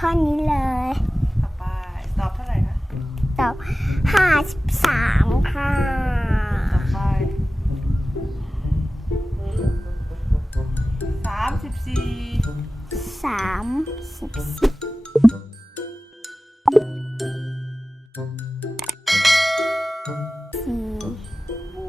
ข้อนี้เลย ต่อไปตอบเท่าไหร่คะตอบห้าสิบสามค่ะ ต่อไปสามสิบสี่สามสิบสี่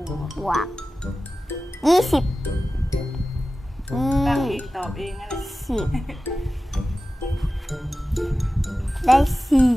บวกบวกยี่สิบตั้งยี่เองตอบเองอะไรสิบ ได้สี่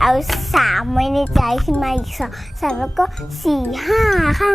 เอาสามไว้ในใจขึ้นมาอีกสองสามแล้วก็สี่ห้าค่ะ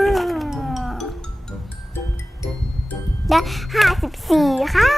ได้ห้าสิบสี่ค่ะ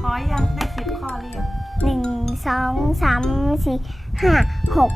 พอยังได้สิบข้อเรียงหนึ่งสองสามสี่ห้าหก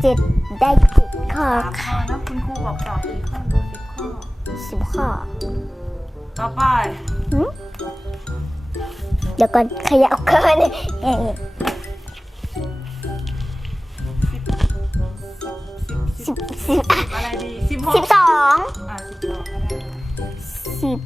เจ็ดได้เจ็ดข้อสามข้อนะคุณครูบอกตอบกี่ข้อสิบข้อสิบข้อ ต่อไป หืม เดี๋ยวก่อนขยับเกินเอ๊ะสิบสิบสิบอะอะไรดีสิบหกสิบสองอะสิบสองอะไรสิบ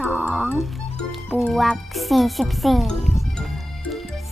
สองบวกสี่สิบสี่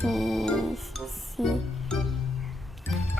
สี่สี่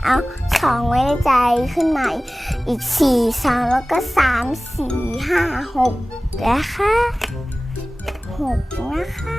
เอาสองไว้ในใจขึ้นมาอีกสี่สองแล้วก็สามสี่ห้าหกนะคะ หกนะคะ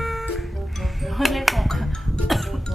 เลขหก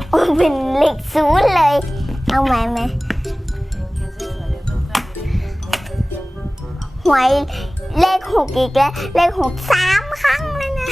โอ้ยเป็นเลขศูนย์เลย เอาไหมไหมเขียนสวยๆเลยเพื่อนๆเลยหวยเลขหกอีกแล้ว เลขหกสามครั้งเลยนะ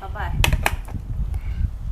ต่อไป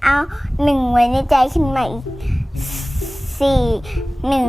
เอาหนึ่งไว้ในใจขึ้นมาอีก สี่หนึ่ง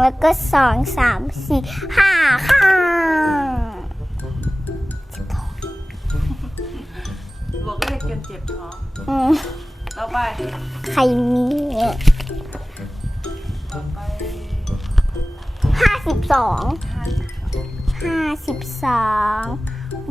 แล้วก็สองสามสี่ห้าค่ะบวกเลขจนเจ็บท้องอืมต่อไปใครมีเนี่ยต่อไปห้าสิบสองห้าสิบสองห้าสิบสอง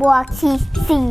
บวกสี่สี่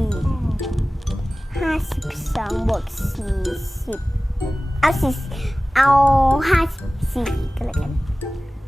ห้าสิบสองบวกสี่สิบ เอาสี่เอาห้าสิบสี่ก็แล้วกัน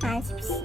ห้าสิบสี่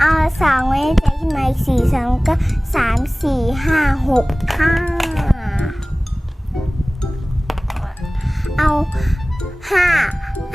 เอาสองไว้ในใจขึ้นมาอีกสี่สองก็สามสี่ห้าหกห้าเอาห้า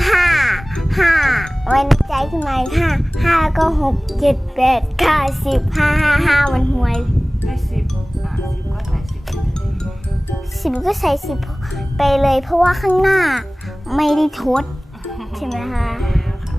ห้าห้าไว้ในใจขึ้นมาอีกห้าห้าก็หกเจ็ดแปดเก้าสิบห้าห้าห้าวันหวยได้สิบอะสิบก็ใส่สิบ สิบก็ใส่สิบไปเลย เพราะว่าข้างหน้าไม่ได้ทดใช่ไหมคะแล้วค่ะ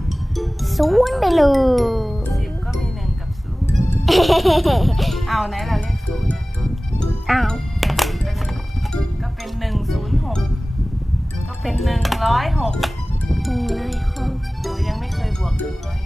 ศูนย์ไปเลย สิบก็มีหนึ่งกับศูนย์เอาไหนเราเลขศูนย์นะอ้าวใส่สิบไปเลยก็เป็นหนึ่งศูนย์หกก็เป็นหนึ่งร้อยหกหนึ่งร้อยหกหนูยังไม่เคยบวกถึงร้อย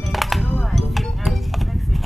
ใส่หนึ่งด้วยสิบนะเลขสิบ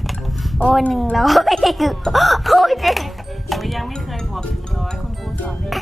โอ้หนึ่งร้อยโอ้ยห นูยังไม่เคยบวกถึงร้อยคุณครูสอนหรือ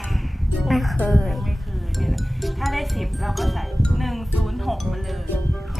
ยังไม่เคย ยังไม่เคยเนี่ยแหละถ้าได้สิบเราก็ใส่หนึ่งศูนย์หกมาเลย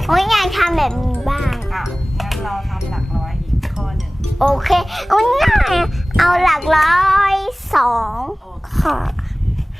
โอ้ยอยากทำแบบนี้บ้าง อะงั้นเราทำหลักร้อยอีกข้อหนึ่งโอเคเอาง่ายอะเอาหลักร้อยสองโอเคค่ะ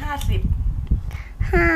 ห้าสิบห้า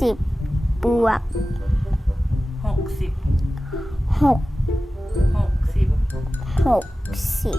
สิบบวกหกสิบหกหกสิบหกสิบ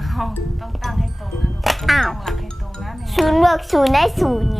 อ้าวต้องตั้งให้ตรงนะลูกอ้าวตั้งหลักให้ตรงนะไม่ศูงั้นนย์บวกศูนย์ได้ศูนย์ไง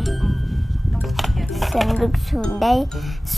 ต้องเขียนให้ศูนย์บวกศูนย์ได้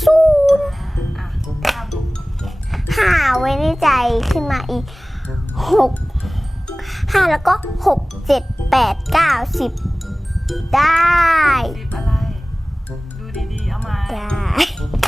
ศูนย์อะห้าบวกห้าไว้ในใจขึ้นมาอีกหกห้าแล้วก็หกเจ็ดแปดเก้าสิบได้สิบอะไร ดูดีๆ เอามาได้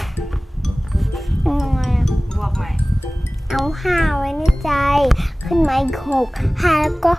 มาอีกหกห้าแล้วก็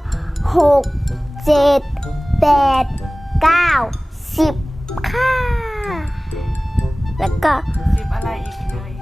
หกเจ็ดแปดเก้าสิบค่ะ แล้วก็สิบอะไรอีกเลย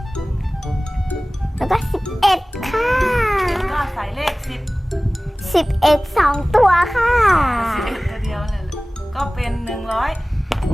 แล้วก็สิบเอ็ดค่ะแล้วก็ใส่เลขสิบสิบเอ็ดสองตัวค่ะสิบเอ็ดตัวเดียวเลยลูกก็เป็นหนึ่งร้อย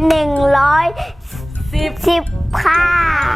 หนึ่งร้อยสิบสิบค่ะ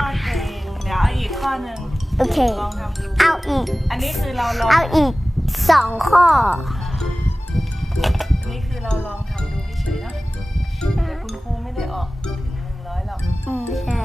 โอเคเดี๋ยวเอาอีกข้อหนึ่งโอเคลองทำดูเอาอีก อันนี้คือเราลองเอาอีก สองข้อ อันนี้คือเราลองทำดูเฉยๆเนาะแต่คุณครูไม่ได้ออกถึงหนึ่งร้อยหรอกอืมใช่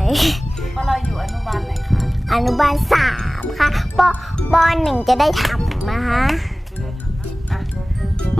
เพราะเราอยู่อนุบาลไหนคะอนุบาลสามค่ะปปหนึ่งจะได้ทำนะคะจะได้ทำนะอะ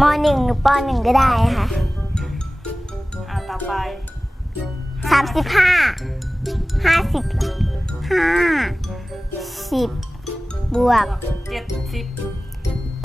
มหนึ่งหรือปหนึ่งก็ได้ค่ะอะต่อไปสามสิบห้าห้าสิบห้าสิบบวกเจ็ดสิบ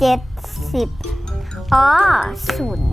เจ็ดสิบอ๋อศูนย์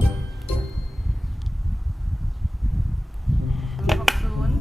หกศูนย์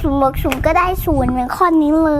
ศูนย์บวกศูนย์ก็ได้ศูนย์เหมือนข้อนี้เล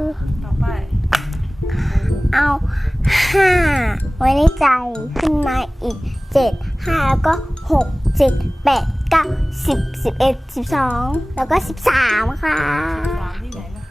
ย ต่อไปเอาห้าไว้ในใจขึ้นมาอีกเจ็ดห้าแล้วก็หกเจ็ดแปดเก้าสิบสิบเอ็ดสิบสองแล้วก็สิบสามค่ะ สามที่ไหนนะ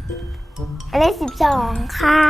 อันนี้สิบสองค่ะ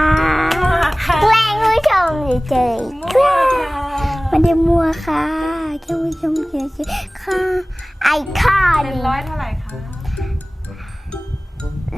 แกล้งผู้ชมเฉยๆมั่วค่ะมันได้มัวค่ะแค่ผู้ชมเฉยๆค่ะ ไอ้ข้าเป็นนี่ร้อยเท่าไหร่คะ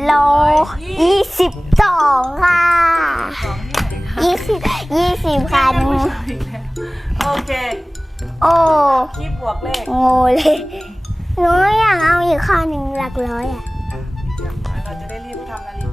โลยี่สิบสองค่ะสองที่ไหนคะยี่สิบยี่สิบค่ะหนูไม่ใช่อีกแล้วโอเค โอ้คีบบวกเลขโง่เลยหนูอยากเอาอีกข้อหนึ่งหลักร้อยอะเราจะได้รีบทำนาฬิ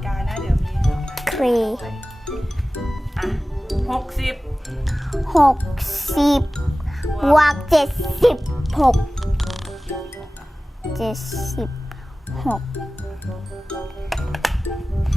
กา เครอะหกสิบหกสิบบวกเจ็ดสิบหกเจ็ดสิบหก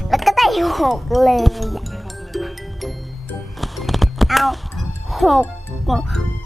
แล้วก็ได้หกเลยอะไม่หกเลยเอาหก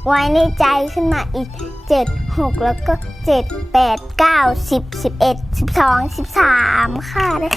ไว้ในใจขึ้นมาอีกเจ็ดหกแล้วก็เจ็ดแปดเก้าสิบสิบเอ็ดสิบสองสิบสามค่ะได้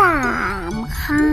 สามค่ะ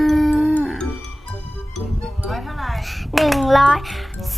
หนึ่งร้อยเท่าไหร่หนึ่งร้อย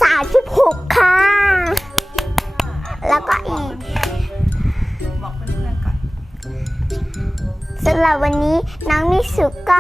สามสิบหกค่ะ แล้วก็อีก บอกเพื่อนๆก่อนสำหรับวันนี้น้องมิสุก็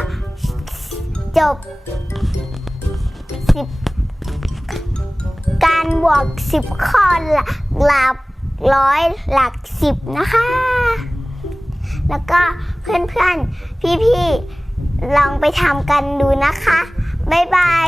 จบสิบการบวกสิบข้อหลักหลักร้อยหลักสิบนะคะ แล้วก็เพื่อนๆ พี่ๆ ลองไปทำกันดูนะคะ บ๊ายบาย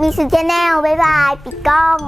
มีสุดแนลบ๊ายบาย ปิดกล้อง